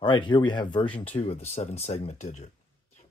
All right, here we have version two of the seven segment digit.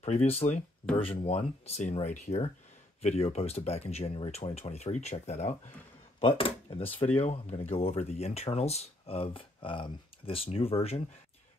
Previously, version one, seen right here, video posted back in January 2023, check that out. But in this video, I'm gonna go over the internals of um, this new version,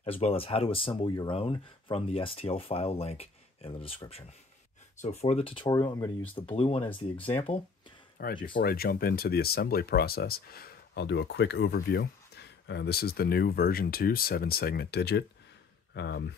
as well as how to assemble your own from the STL file link in the description. So for the tutorial, I'm gonna use the blue one as the example. All right, before I jump into the assembly process, I'll do a quick overview. Uh, this is the new version 2 7 segment digit. Um,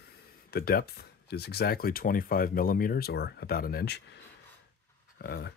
the depth is exactly 25 millimeters or about an inch. Uh,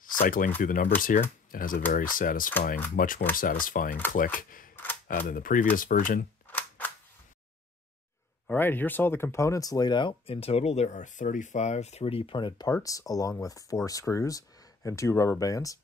cycling through the numbers here, it has a very satisfying, much more satisfying click uh, than the previous version. All right, here's all the components laid out. In total, there are 35 3D printed parts along with four screws and two rubber bands.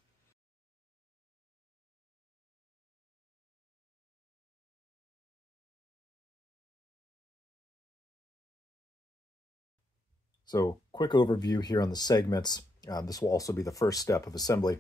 So quick overview here on the segments. Um, this will also be the first step of assembly.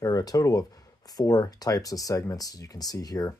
There are a total of four types of segments, as you can see here.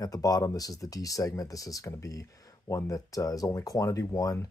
At the bottom, this is the D segment. This is going to be one that uh, is only quantity one.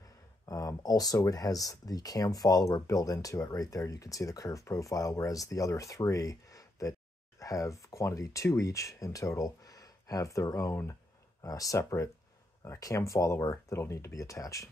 Um, also, it has the cam follower built into it right there. You can see the curve profile, whereas the other three that have quantity two each in total have their own uh, separate uh, cam follower that'll need to be attached.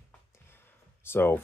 So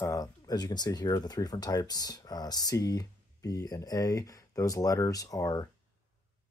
uh, as you can see here, the three different types, uh, C, B, and A, those letters are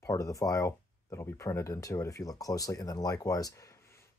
part of the file that'll be printed into it if you look closely. And then likewise,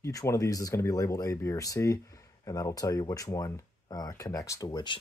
each one of these is going to be labeled A, B, or C and that'll tell you which one uh, connects to which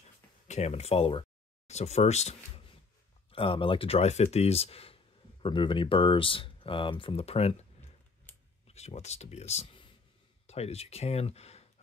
cam and follower. So first, um, I like to dry fit these, remove any burrs um, from the print, because you want this to be as tight as you can.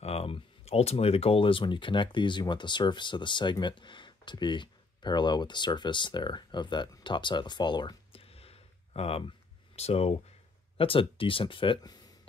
Um, ultimately, the goal is when you connect these, you want the surface of the segment to be parallel with the surface there of that top side of the follower. Um, so that's a decent fit,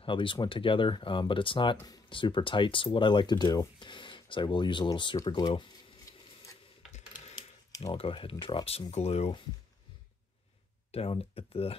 how these went together, um, but it's not super tight. So what I like to do is I will use a little super glue. And I'll go ahead and drop some glue down at the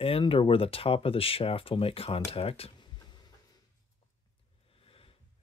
end or where the top of the shaft will make contact.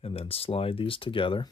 And then slide these together.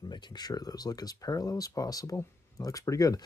And making sure those look as parallel as possible. That looks pretty good.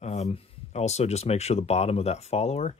Um, also, just make sure the bottom of that follower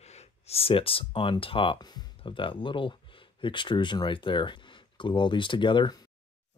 sits on top of that little extrusion right there. Glue all these together.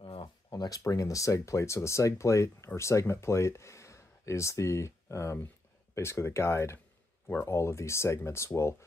Uh, I'll next bring in the seg plate. So the seg plate or segment plate is the um, basically the guide where all of these segments will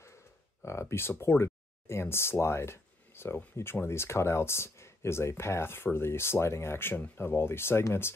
uh, be supported and slide. So each one of these cutouts is a path for the sliding action of all these segments,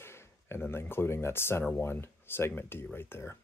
and then including that center one, segment D right there.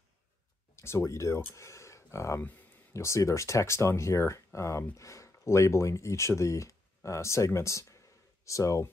So what you do, um, You'll see there's text on here um, labeling each of the uh, segments. So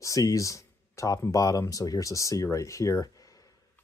C's top and bottom. So here's a C right here.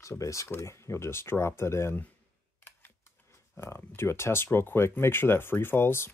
So basically you'll just drop that in. Um, do a test real quick. Make sure that free falls.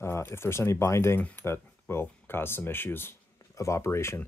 Uh, if there's any binding, that will cause some issues of operation.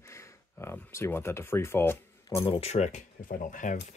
Um, so you want that to free fall. One little trick, if I don't have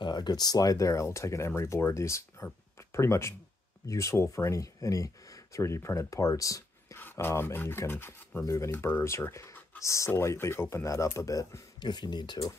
uh, a good slide there, I'll take an emery board. These are pretty much useful for any any 3D printed parts. Um, and you can remove any burrs or slightly open that up a bit if you need to.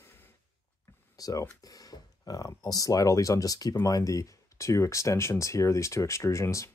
So um, I'll slide all these on. Just keep in mind the two extensions here, these two extrusions,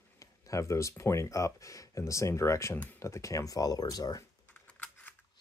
have those pointing up in the same direction that the cam followers are.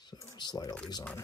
So slide all these on.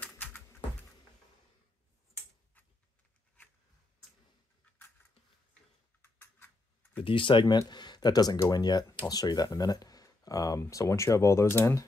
the D segment. That doesn't go in yet. I'll show you that in a minute. Um, so once you have all those in,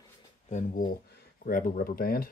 then we'll grab a rubber band.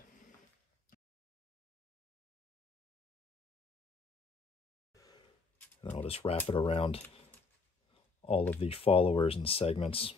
And I'll just wrap it around all of the followers and segments.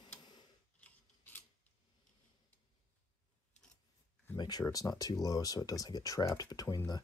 Make sure it's not too low so it doesn't get trapped between the,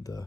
the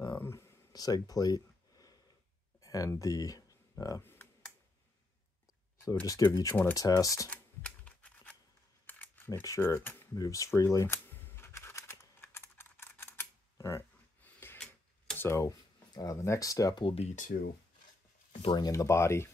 um, seg plate and the uh, so just give each one a test. Make sure it moves freely. All right. So uh, the next step will be to bring in the body.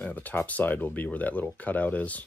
Uh, the top side will be where that little cutout is.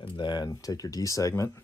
And then take your D segment,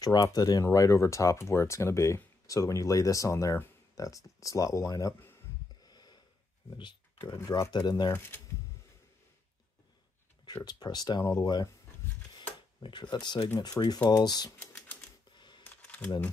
drop that in right over top of where it's going to be so that when you lay this on there, that slot will line up. And then just go ahead and drop that in there. Make sure it's pressed down all the way. Make sure that segment free falls. And then,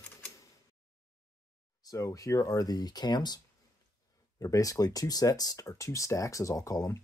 so here are the cams. They're basically two sets, or two stacks as I'll call them,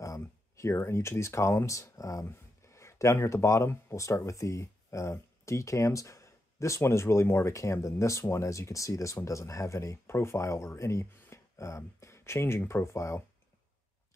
um, here in each of these columns. Um, down here at the bottom, we'll start with the uh, D cams. This one is really more of a cam than this one. As you can see, this one doesn't have any profile or any um, changing profile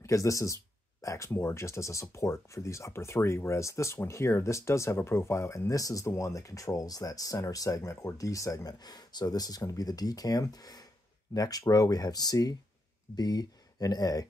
because this is acts more just as a support for these upper three, whereas this one here, this does have a profile, and this is the one that controls that center segment or D segment. So this is going to be the D cam. Next row, we have C, B, and A.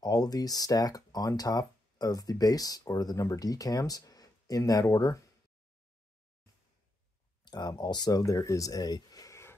All of these stack on top of the base or the number D cams in that order. Um, also, there is a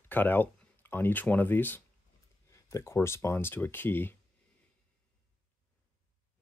cutout on each one of these that corresponds to a key.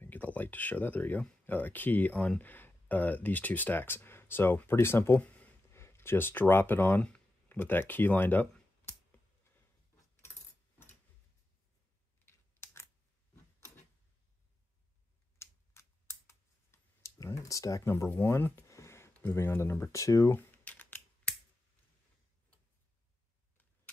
I can get the light to show that. There you go. Uh, a key on uh, these two stacks. So pretty simple. Just drop it on with that key lined up. All right, stack number one. Moving on to number two.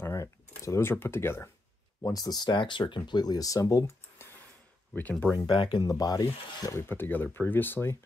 All right, so those are put together. Once the stacks are completely assembled, we can bring back in the body that we put together previously.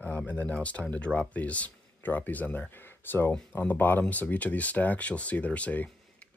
Um, and then now it's time to drop these, drop these in there. So on the bottoms of each of these stacks, you'll see there's a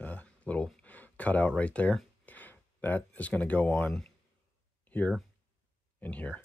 uh, little cutout right there. That is going to go on here and here.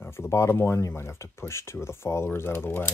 Now for the bottom one, you might have to push two of the followers out of the way.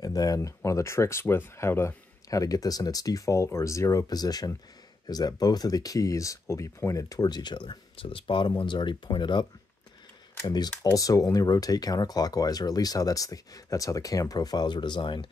And then one of the tricks with how to how to get this in its default or zero position is that both of the keys will be pointed towards each other. So this bottom one's already pointed up. And these also only rotate counterclockwise, or at least how that's the that's how the cam profiles were designed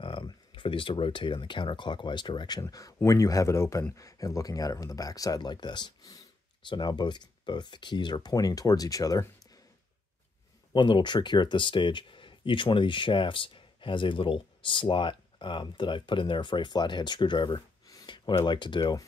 um, for these to rotate in the counterclockwise direction when you have it open and looking at it from the backside like this. So now both both keys are pointing towards each other. One little trick here at this stage, each one of these shafts has a little slot um, that I've put in there for a flathead screwdriver. What I like to do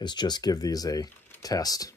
is just give these a test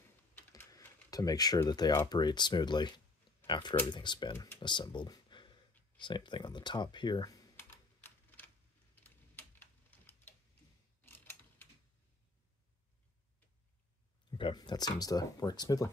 to make sure that they operate smoothly after everything's been assembled. Same thing on the top here. Okay, that seems to work smoothly.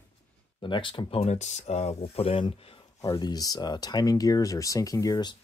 The next components uh, we'll put in are these uh, timing gears or syncing gears.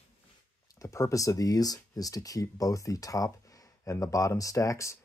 The purpose of these is to keep both the top and the bottom stacks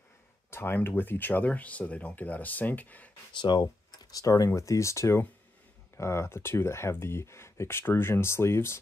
timed with each other so they don't get out of sync. So starting with these two, uh, the two that have the extrusion sleeves,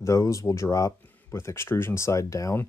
those will drop with extrusion side down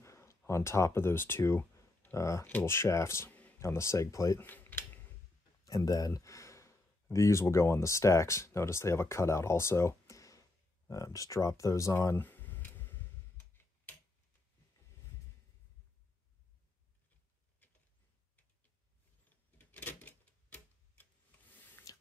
on top of those two uh, little shafts on the seg plate. And then these will go on the stacks. Notice they have a cutout also. Uh, just drop those on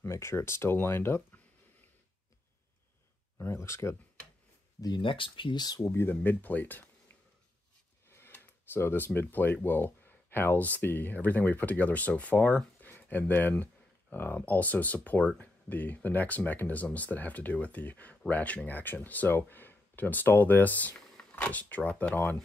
Make sure it's still lined up. All right, looks good. The next piece will be the mid plate. So this mid plate will house the everything we've put together so far, and then um, also support the, the next mechanisms that have to do with the ratcheting action. So to install this, just drop that on.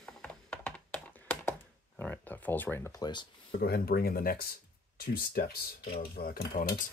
All right, that falls right into place. So go ahead and bring in the next two steps of uh, components.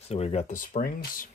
So we've got the springs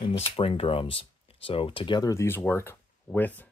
and the spring drums. So together these work with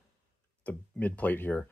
the mid plate here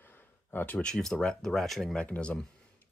uh, to achieve the, ra the ratcheting mechanism.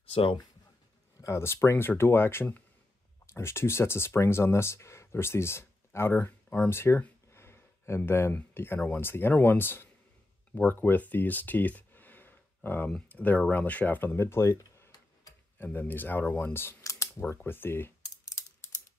So uh, the springs are dual action. There's two sets of springs on this. There's these outer arms here and then the inner ones. The inner ones work with these teeth. Um, they're around the shaft on the mid plate. And then these outer ones work with the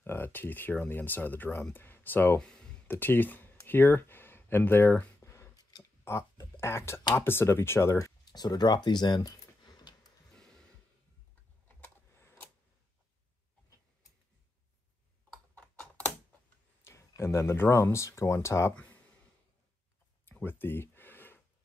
uh, teeth here on the inside of the drum. So the teeth here and there act opposite of each other. So to drop these in, and then the drums go on top with the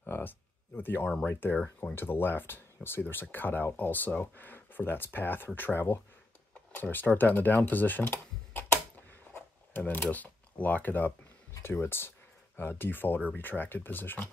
uh, with the arm right there going to the left. You'll see there's a cutout also for that's path or travel. So I start that in the down position and then just lock it up to its uh, default or retracted position.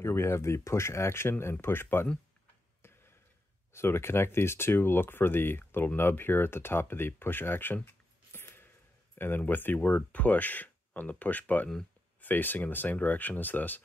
Here we have the push action and push button. So to connect these two, look for the little nub here at the top of the push action. And then with the word push on the push button facing in the same direction as this,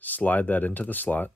slide that into the slot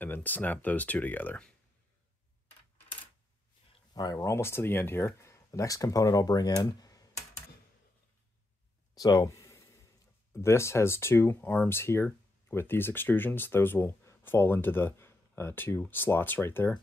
and then snap those two together. All right, we're almost to the end here. The next component I'll bring in. So this has two arms here with these extrusions. Those will fall into the uh, two slots right there.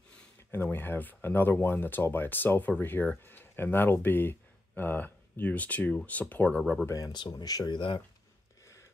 And then we have another one that's all by itself over here. And that'll be uh, used to support a rubber band. So let me show you that.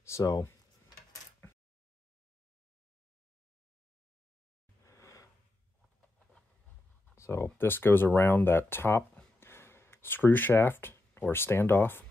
So So this goes around that top screw shaft or standoff.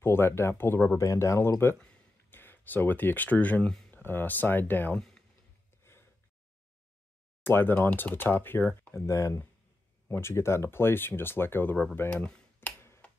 Pull that down, pull the rubber band down a little bit. So with the extrusion uh, side down, slide that onto the top here. And then once you get that into place, you can just let go of the rubber band.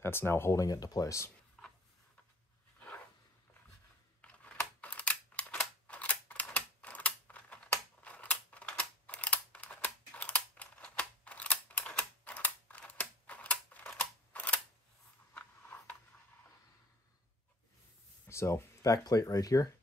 That's now holding it into place. So back plate right here,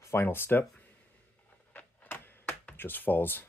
final step, just falls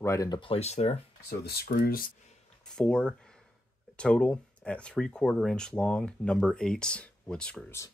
right into place there. So the screws, four total at three quarter inch long, number eight wood screws.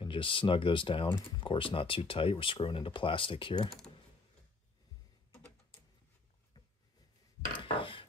And just snug those down. Of course, not too tight. We're screwing into plastic here.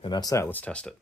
And that's that. Let's test it.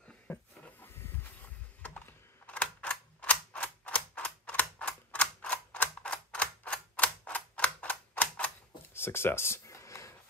Success.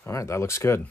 All right, that looks good.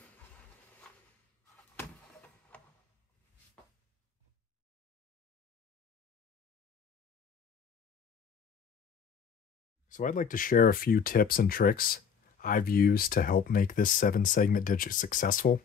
So I'd like to share a few tips and tricks I've used to help make this seven segment digit successful.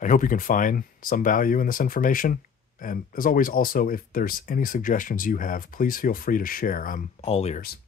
I hope you can find some value in this information. And as always, also, if there's any suggestions you have, please feel free to share. I'm all ears.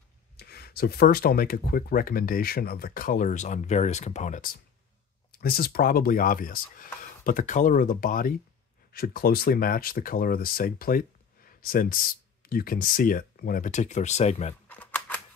So first, I'll make a quick recommendation of the colors on various components. This is probably obvious, but the color of the body should closely match the color of the seg plate since you can see it when a particular segment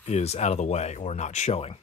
is out of the way or not showing.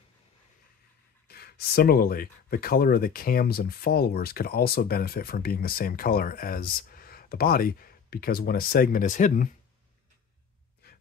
Similarly, the color of the cams and followers could also benefit from being the same color as the body because when a segment is hidden,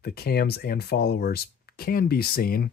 the cams and followers can be seen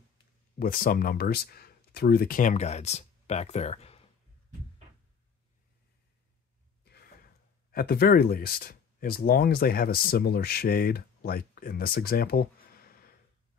with some numbers through the cam guides back there. At the very least, as long as they have a similar shade, like in this example,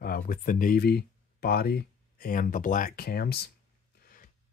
uh, with the navy body and the black cams,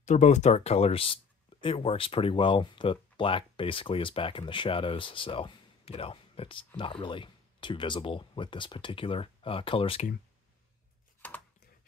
they're both dark colors. It works pretty well. The black basically is back in the shadows, so, you know, it's not really too visible with this particular uh, color scheme.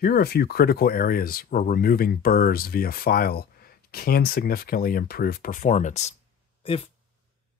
Here are a few critical areas where removing burrs via file can significantly improve performance, if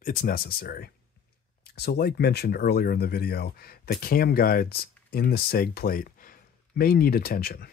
it's necessary. So like mentioned earlier in the video, the cam guides in the seg plate may need attention,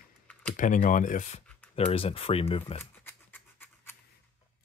depending on if there isn't free movement.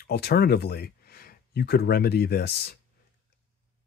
Alternatively, you could remedy this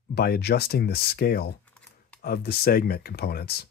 by adjusting the scale of the segment components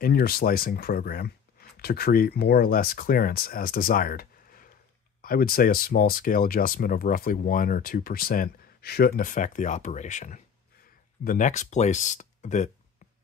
in your slicing program to create more or less clearance as desired. I would say a small scale adjustment of roughly 1 or 2% shouldn't affect the operation. The next place that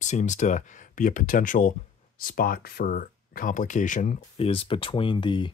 seems to be a potential spot for complication is between the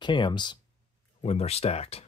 cams when they're stacked.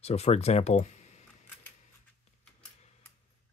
So for example,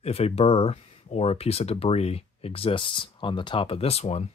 if a burr or a piece of debris exists on the top of this one,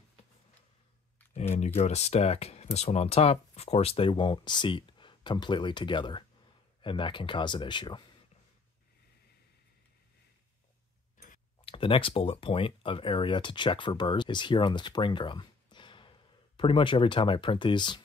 and you go to stack this one on top, of course they won't seat completely together, and that can cause an issue. The next bullet point of area to check for burrs is here on the spring drum. Pretty much every time I print these,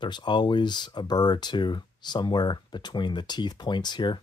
there's always a burr or two somewhere between the teeth points here.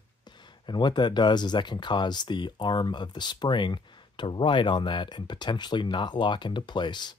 And what that does is that can cause the arm of the spring to ride on that and potentially not lock into place,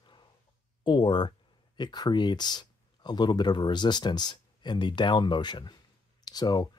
or it creates a little bit of a resistance in the down motion. So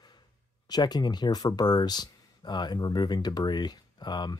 checking in here for burrs uh, and removing debris um,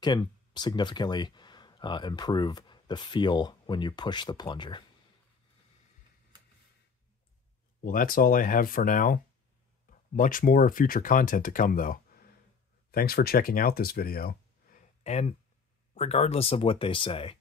can significantly uh, improve the feel when you push the plunger. Well, that's all I have for now. Much more future content to come, though. Thanks for checking out this video. And regardless of what they say,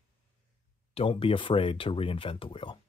don't be afraid to reinvent the wheel.